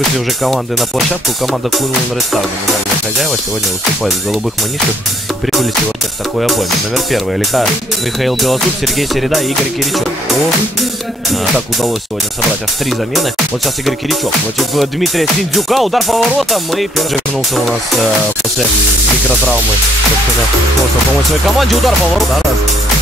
Вышли уже команды на площадку. Команда Кунлун Рестар, номинальные хозяева, сегодня выступает в голубых манишах. Прибыли сегодня в такой обойме. Номер первый. Лиха Михаил Белосуд, Сергей Середа и Игорь Киричок. О, так удалось сегодня собрать аж три замены. Вот сейчас Игорь Киричок против Дмитрия Синдзюка. Удар по воротам. И первый вернулся у нас э, после микротравмы. Собственно, можно помочь своей команде. Удар по воротам. Да, раз.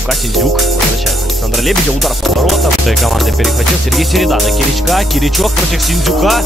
Лебедя Синдзюка. Синдзюк возвращается. Александр Лебедя. Удар по воротам. Своей командой перехватил Сергей Середа на Киричка. Киричок против Синдзюка.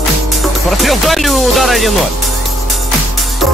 Прострел в дальнюю. Удар 1-0.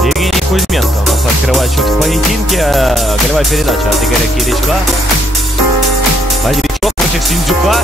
Евгений Кузьменко у нас открывает счет в поединке. Голевая передача от Игоря Киричка. Киричок против Синдзюка.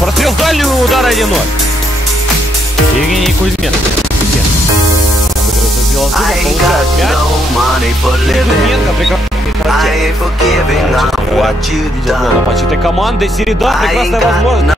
Прострел в дальнюю. Удар 1-0. Евгений Кузьменко. Белозубов Кузьменко прекрасно видел гол этой команды. Середа, прекрасная возможность.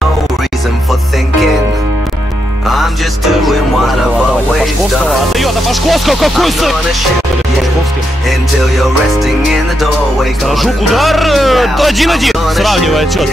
I'm just doing what I've Можно было always Пашковского. done. Отдает на Пашковского. Какой I'm сейв! gonna shoot you Пашковским. until you're resting in the doorway. Жук Gonna удар. knock э, 1-1. I'm gonna Сравнивает счет.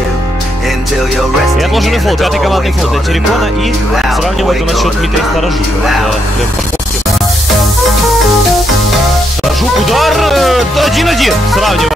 И отложенный фол, пятый командный фол для Терекона и сравнивает у нас счет Дмитрий knock 1-1 сравнивает.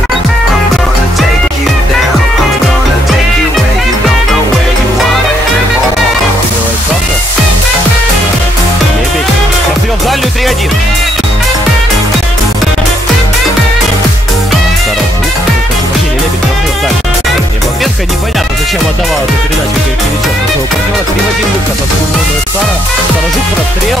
Карпенко непонятно, зачем отдавал эту передачу Игорь Киричев на своего партнера. Приводил выход от Кулмона Стара. Сторожук прострел.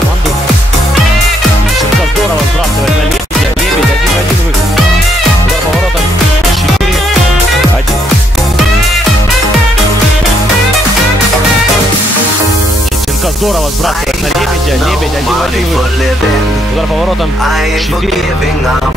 Команду. Шенко здорово сбрасывает на Лебедя. Лебедь один в один выход. Удар поворотом. 4-1. Шенко здорово сбрасывает на Лебедя. Лебедь один в один выход. Удар поворотом. 4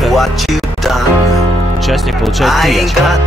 -1. Участник получает I 3 ain't очка.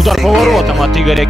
Удар по воротам thinking. от Игоря.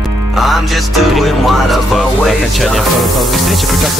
Окончания второй половины встречи. You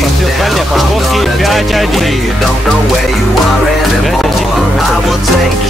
Прострел дальняя, Пашковский, gonna take you 5-1. where you don't know where you are anymore. 5-1. I will take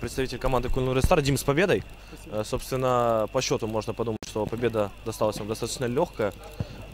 Представитель команды Кульнур Стар Дим с победой. Э, Собственно, по счету можно подумать, что победа досталась вам достаточно легкая.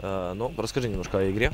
Э, Но расскажи немножко о игре.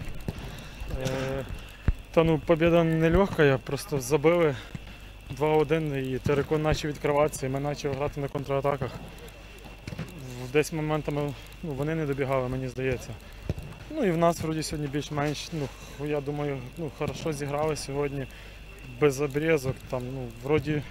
Е, Та ну побіда не легка, просто забили 2-1 і Терекон почав відкриватися, і ми почали грати на контратаках. В- Десь моментами ну, вони не добігали, мені здається. Ну і в нас вроді сьогодні більш-менш, ну, я думаю, ну, хорошо зіграли сьогодні, без обрізок. Там, ну, вроді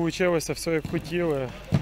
вийшло все як хотіли. Е,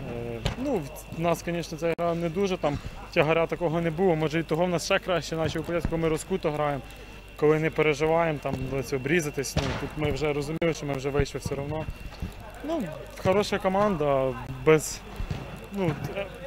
ну, в нас, звісно, ця гра не дуже там тягаря такого не було. Може і того в нас ще краще, наче у порядку ми розкуто граємо коли не переживаємо, там обрізатись. Ну, тут ми вже розуміли, що ми вже вийшли все одно. Ну, хороша команда, без ну,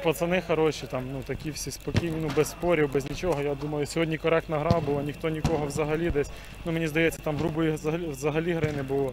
пацани хороші, там, ну, такі всі спокійні, ну, без спорів, без нічого. Я думаю, сьогодні коректна гра була, ніхто нікого взагалі десь. Ну, мені здається, там грубої взагалі, взагалі гри не було.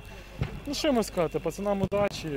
Ну, що йому сказати, пацанам удачі,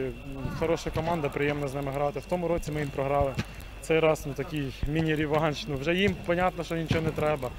хороша команда, приємно з ними грати. В тому році ми їм програли. Цей раз ну, такий міні-реванш. Ну, вже їм понятно, що нічого не треба,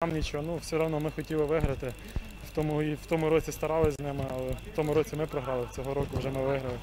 нам нічого. Ну, все одно ми хотіли виграти. В тому, і в тому році старалися з ними, але в тому році ми програли, цього року вже ми виграли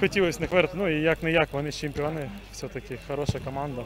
Хотілося не виграти, ну і як не як, вони ж чемпіони, все-таки хороша команда.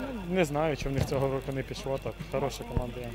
Ну, Не знаю, чи в них цього року не пішло так. Хороша команда. є.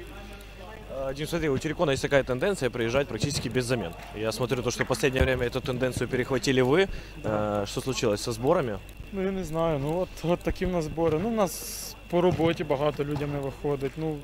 А, Дим, смотри, у Терекона есть такая тенденция приезжать практически без замен. Я смотрю, то, что в последнее время эту тенденцию перехватили вы. Э, Что случилось со сборами? Ну я не знаю. Ну от, от такі в нас збори. Ну, у нас по роботі багато людям не виходить. Ну,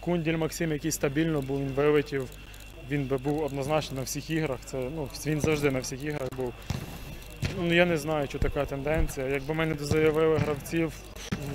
Кунділь Максим, який стабільно був, він вилетів. Він би був однозначно на всіх іграх. Це, ну, він завжди на всіх іграх був. Ну, я не знаю, що така тенденція. Якби мене заявили гравців,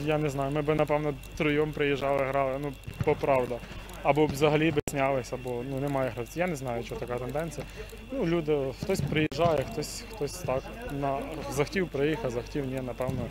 я не знаю, ми б, напевно, троєм приїжджали, грали, ну, по правда. Або взагалі б знялися, або ну, немає гравців. Я не знаю, що така тенденція. Ну, люди, хтось приїжджає, хтось, хтось так на, захотів приїхав, захотів, ні, напевно.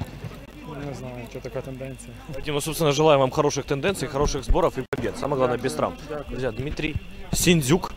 Не знаю, що така тенденція. Дим, ну, собственно, желаю вам хороших тенденций, хороших сборов и побед. Самое главное, без травм. Друзья, Дмитрий Синдзюк,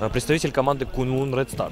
э, представитель команды Kunlun Red Star.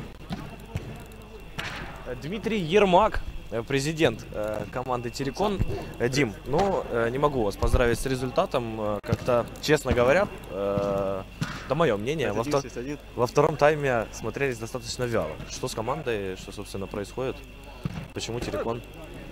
Дмитрий Ермак, э, президент э, команды Терекон. Э, Дим, ну, не могу вас поздравить с результатом. Как-то, честно говоря, это мое мнение, во, втор- 6-1. во втором тайме смотрелись достаточно вяло. Что с командой, что, собственно, происходит? Почему Терекон?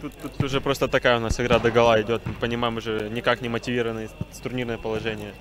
Тут, тут уже просто такая у нас игра до гола идет. Мы понимаем уже никак не мотивированное с турнирное положение.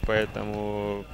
Поэтому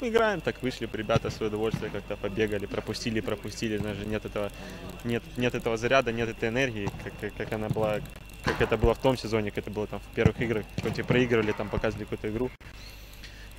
играем так, вышли ребята в свое удовольствие, как-то побегали, пропустили, пропустили. Даже нет этого, нет, нет этого заряда, нет этой энергии, как, как, она была, как это было в том сезоне, как это было там в первых играх. Хоть и проигрывали, там показывали какую-то игру.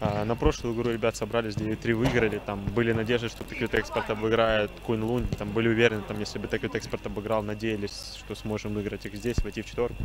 А на прошлую игру ребят собрались, 9-3 выиграли, там были надежды, что Токют Экспорт обыграет Куин Лун, там были уверены, там, если бы Токют Экспорт обыграл, надеялись, что сможем выиграть их здесь, войти в четверку.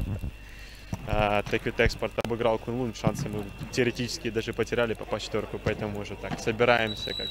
А Токют Экспорт обыграл Куин Лун, шансы мы теоретически даже потеряли в четверку, поэтому уже так собираемся, как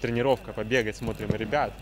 тренировка, побегать, смотрим ребят,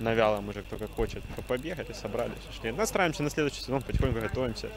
на вялом уже кто как хочет, по- побегать и собрались, шли. Настраиваемся на следующий сезон, потихоньку готовимся,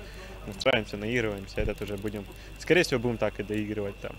настраиваемся, наигрываемся, этот уже будем, скорее всего, будем так и доигрывать там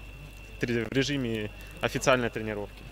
в режиме официальной тренировки.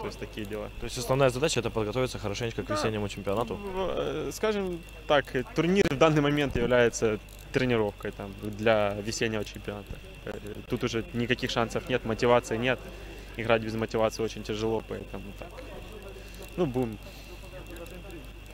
То есть такие дела. То есть основная задача это подготовиться хорошенечко к весеннему чемпионату. В- э, Скажем так, э, турнир в данный момент является тренировкой там, для весеннего чемпионата. Э, Тут уже никаких шансов нет, мотивации нет. Играть без мотивации очень тяжело, поэтому так. Ну, будем.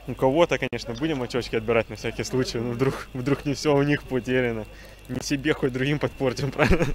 У кого-то, конечно, будем очечки отбирать на всякий случай. Ну, вдруг, вдруг не все у них потеряно. Не себе, хоть другим подпортим, правильно?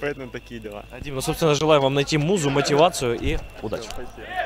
Поэтому такие дела. Дим, ну, собственно, желаю вам найти музу, мотивацию и удачи. Спасибо.